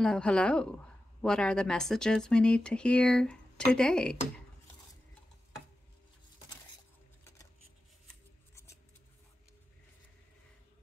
Hello, hello. What are the messages we need to hear today?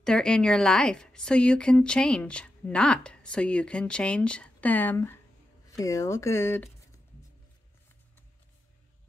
They're in your life so you can change, not so you can change them. Feel good.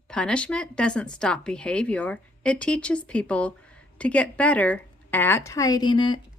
Punishment doesn't stop behavior. It teaches people to get better at hiding it.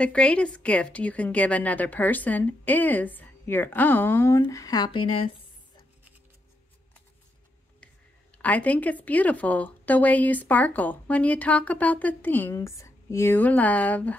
The greatest gift you can give another person is your own happiness. I think it's beautiful the way you sparkle when you talk about the things you love.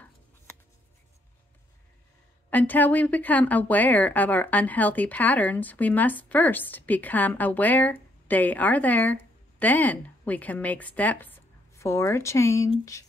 Until we become aware of our unhealthy patterns, we must first become aware they are there. Then we can make steps for change.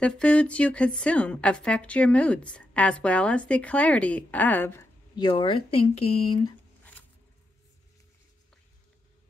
The foods you consume affect your moods as well as the clarity of your thinking.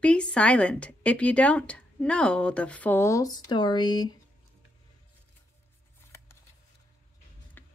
Be silent if you don't know the full story.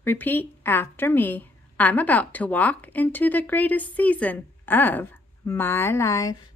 Repeat after me. I'm about to walk into the greatest season of my life.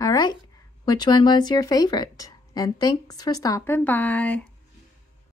All right, which one was your favorite? And thanks for stopping by.